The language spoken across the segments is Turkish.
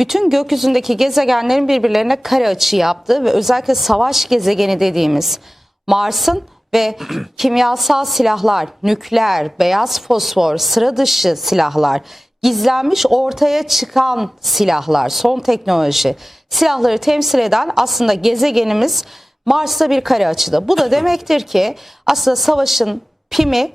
bütün gökyüzündeki gezegenlerin birbirlerine kare açı yaptığı ve özellikle savaş gezegeni dediğimiz Mars'ın ve kimyasal silahlar, nükleer, beyaz fosfor, sıra dışı silahlar, gizlenmiş ortaya çıkan silahlar, son teknoloji silahları temsil eden aslında gezegenimiz Mars'ta bir kare açıda. Bu da demektir ki aslında savaşın pimi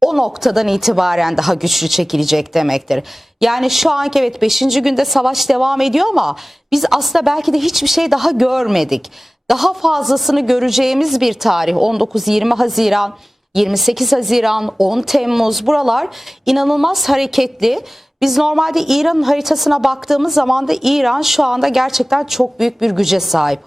o noktadan itibaren daha güçlü çekilecek demektir. Yani şu anki evet 5. günde savaş devam ediyor ama biz aslında belki de hiçbir şey daha görmedik. Daha fazlasını göreceğimiz bir tarih 19-20 Haziran, 28 Haziran, 10 Temmuz buralar inanılmaz hareketli. Biz normalde İran'ın haritasına baktığımız zaman da İran şu anda gerçekten çok büyük bir güce sahip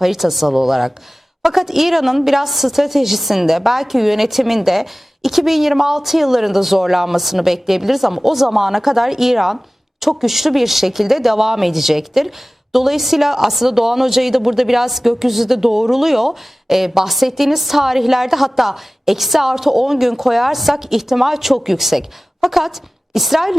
haritasal olarak. Fakat İran'ın biraz stratejisinde belki yönetiminde 2026 yıllarında zorlanmasını bekleyebiliriz ama o zamana kadar İran çok güçlü bir şekilde devam edecektir. Dolayısıyla aslında Doğan Hoca'yı da burada biraz gökyüzünde doğruluyor. Ee, bahsettiğiniz tarihlerde hatta eksi artı 10 gün koyarsak ihtimal çok yüksek. Fakat İsrail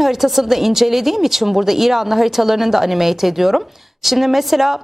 haritasını da incelediğim için burada İranlı haritalarını da animate ediyorum. Şimdi mesela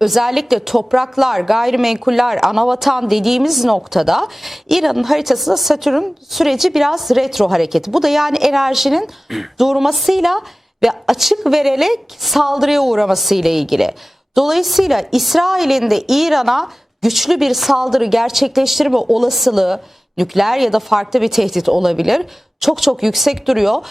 özellikle topraklar, gayrimenkuller, anavatan dediğimiz noktada İran'ın haritasında Satürn süreci biraz retro hareketi. Bu da yani enerjinin durmasıyla ve açık vererek saldırıya uğramasıyla ilgili. Dolayısıyla İsrail'in de İran'a güçlü bir saldırı gerçekleştirme olasılığı nükleer ya da farklı bir tehdit olabilir. Çok çok yüksek duruyor.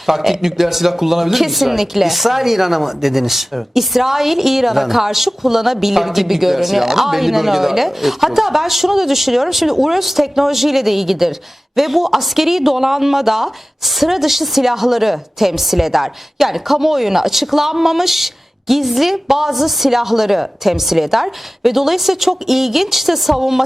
Taktik nükleer silah kullanabilir mi İsrail? Kesinlikle. İsrail İran'a mı dediniz? İsrail İran'a İran. karşı kullanabilir Taktik gibi nükleer görünüyor. silahların belli Aynen bölgede öyle. etkili Hatta olsun. ben şunu da düşünüyorum. Şimdi Urus teknolojiyle de ilgidir. Ve bu askeri donanmada sıra dışı silahları temsil eder. Yani kamuoyuna açıklanmamış gizli bazı silahları temsil eder ve dolayısıyla çok ilginç de savunma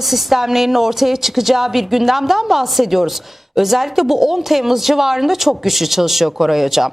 sistemlerinin ortaya çıkacağı bir gündemden bahsediyoruz. Özellikle bu 10 Temmuz civarında çok güçlü çalışıyor Koray Hocam.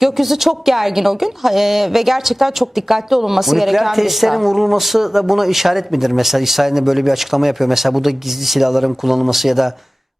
Gökyüzü çok gergin o gün e, ve gerçekten çok dikkatli olunması Bu gereken nükleer bir tesislerin saat. vurulması da buna işaret midir? Mesela İsrail'in de böyle bir açıklama yapıyor. Mesela burada gizli silahların kullanılması ya da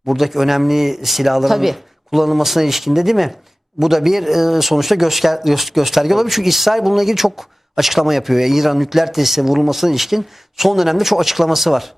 buradaki önemli silahların Tabii. kullanılmasına ilişkinde değil mi? Bu da bir e, sonuçta göster gö- gösterge olabilir. Çünkü İsrail bununla ilgili çok açıklama yapıyor. Yani İran nükleer tesisine vurulmasına ilişkin son dönemde çok açıklaması var.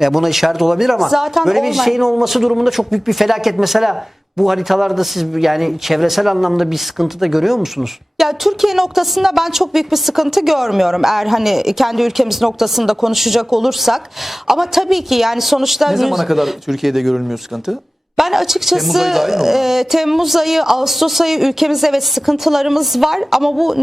Yani buna işaret olabilir ama Zaten böyle bir olmayan- şeyin olması durumunda çok büyük bir felaket. Mesela bu haritalarda siz yani çevresel anlamda bir sıkıntı da görüyor musunuz? Ya Türkiye noktasında ben çok büyük bir sıkıntı görmüyorum eğer hani kendi ülkemiz noktasında konuşacak olursak. Ama tabii ki yani sonuçta Ne zamana kadar Türkiye'de görülmüyor sıkıntı? Ben açıkçası Temmuz ayı e, Temmuz ayı, Ağustos ayı ülkemizde evet sıkıntılarımız var ama bu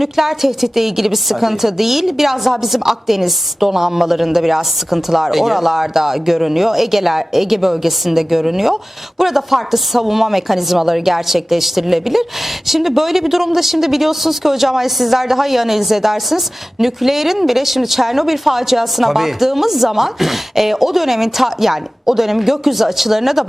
nükleer tehditle ilgili bir sıkıntı değil. Biraz daha bizim Akdeniz donanmalarında biraz sıkıntılar Ege. oralarda görünüyor. Ege'ler Ege bölgesinde görünüyor. Burada farklı savunma mekanizmaları gerçekleştirilebilir. Şimdi böyle bir durumda şimdi biliyorsunuz ki hocam hani sizler daha iyi analiz edersiniz. Nükleerin bile şimdi Çernobil faciasına Tabii. baktığımız zaman e, o dönemin ta- yani o dönemin gökyüzü açılarına da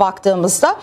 baktığımızda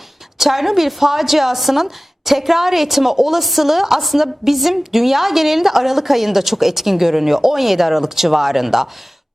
Çernobil faciasının tekrar etme olasılığı aslında bizim dünya genelinde Aralık ayında çok etkin görünüyor. 17 Aralık civarında.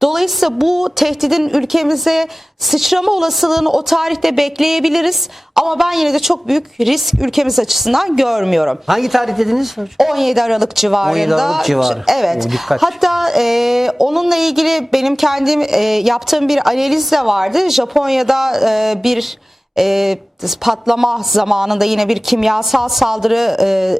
Dolayısıyla bu tehdidin ülkemize sıçrama olasılığını o tarihte bekleyebiliriz. Ama ben yine de çok büyük risk ülkemiz açısından görmüyorum. Hangi tarih dediniz? 17 Aralık civarında. 17 Aralık civarı. Evet. Dikkat. Hatta e, onunla ilgili benim kendim e, yaptığım bir analiz de vardı. Japonya'da e, bir e, patlama zamanında yine bir kimyasal saldırı e,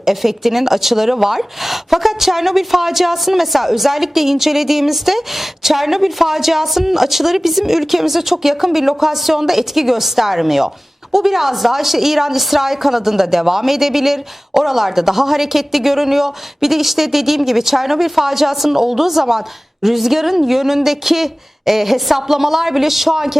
efektinin açıları var. Fakat Çernobil faciasını mesela özellikle incelediğimizde Çernobil faciasının açıları bizim ülkemize çok yakın bir lokasyonda etki göstermiyor. Bu biraz daha işte İran-İsrail kanadında devam edebilir. Oralarda daha hareketli görünüyor. Bir de işte dediğim gibi Çernobil faciasının olduğu zaman rüzgarın yönündeki e, hesaplamalar bile şu anki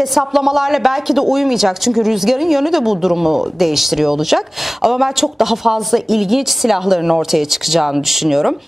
hesaplamalarla belki de uymayacak. Çünkü rüzgarın yönü de bu durumu değiştiriyor olacak. Ama ben çok daha fazla ilginç silahların ortaya çıkacağını düşünüyorum.